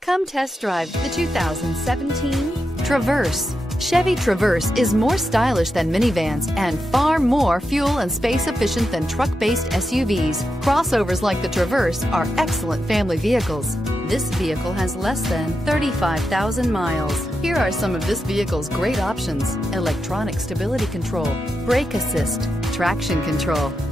Come test drive the 2017 Traverse. Chevy Traverse is more stylish than minivans and far more fuel and space efficient than truck based SUVs. Crossovers like the Traverse are excellent family vehicles. This vehicle has less than 35,000 miles. Here are some of this vehicle's great options electronic stability control, brake assist, traction control,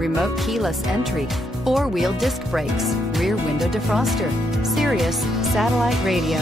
remote keyless entry, four wheel disc brakes, rear window defroster, Sirius satellite radio,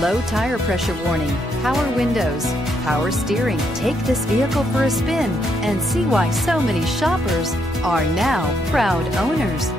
low tire pressure warning, power windows, power steering. Take this vehicle for a spin and see why so many shoppers are now proud owners.